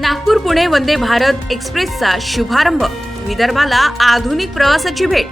नागपूर पुणे वंदे भारत एक्सप्रेसचा शुभारंभ. विदर्भाला आधुनिक प्रवासाची भेट.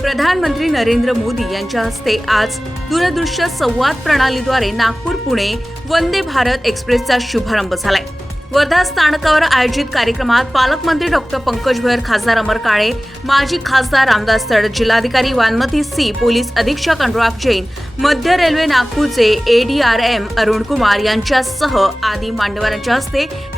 प्रधानमंत्री नरेंद्र मोदी यांच्या हस्ते आज दूरदृश्य संवाद प्रणालीद्वारे नागपूर पुणे वंदे भारत एक्सप्रेसचा शुभारंभ झालाय. वर्धा स्थानकावर आयोजित कार्यक्रमात पालकमंत्री डॉक्टर पंकज भोयर खासदार अमर काळे माजी खासदार रामदास तड जिल्हाधिकारी वानमती सी पोलीस अधीक्षक अनुराग जैन मध्य रेल्वे नागपूरचे एडीआरएम अरुण कुमार यांच्यासह आदी मान्यवरांच्या हस्ते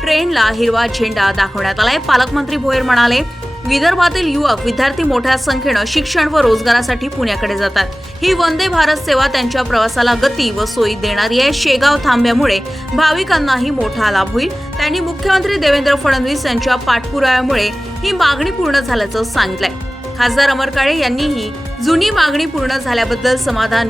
ट्रेनला हिरवा झेंडा दाखवण्यात आलाय. पालकमंत्री भोयर म्हणाले विदर्भातील युवक विद्यार्थी मोठ्या संख्येनं शिक्षण व रोजगारासाठी पुण्याकडे जातात. ही वंदे भारत सेवा त्यांच्या प्रवासाला गती व सोयी देणारी आहे. शेगाव थांब्यामुळे भाविकांनाही मोठा लाभ होईल. त्यांनी मुख्यमंत्री देवेंद्र फडणवीस यांच्या पाठपुराव्यामुळे ही मागणी पूर्ण झाल्याचं सांगितलंय. खासदार अमर काळे यांनीही जुनी मागणी पूर्ण झाल्याबद्दल समाधान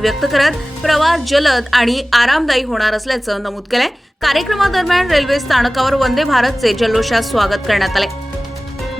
व्यक्त करत प्रवास जलद आणि आरामदायी होणार असल्याचं नमूद केलंय. कार्यक्रमादरम्यान रेल्वे स्थानकावर वंदे भारतचे जल्लोषात स्वागत करण्यात आले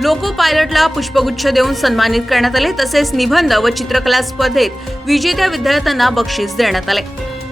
लोको पायलटला पुष्पगुच्छ देऊन सन्मानित करण्यात आले. तसेच निबंध व चित्रकला स्पर्धेत विजेत्या विद्यार्थ्यांना बक्षीस देण्यात आले.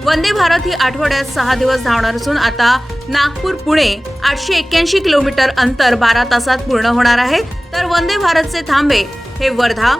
वंदे भारत ही आठवड्यात सहा दिवस धावणार असून आता नागपूर पुणे आठशे एक्क्याऐंशी किलोमीटर अंतर बारा तासात पूर्ण होणार आहे. तर वंदे भारतचे थांबे हे वर्धा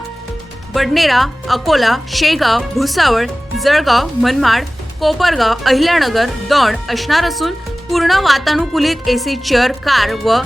बडनेरा अकोला शेगाव भुसावळ जळगाव मनमाड कोपरगाव अहिल्यानगर दौंड असणार असून पूर्ण वातानुकूलित एसी चेअर कार व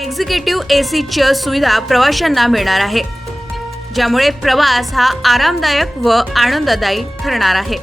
एक्झिक्युटिव्ह एसी चेअर सुविधा प्रवाशांना मिळणार आहे ज्यामुळे प्रवास हा आरामदायक व आनंददायी ठरणार आहे.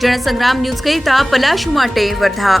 जनसंग्राम न्यूजकरिता पलाश माटे वर्धा.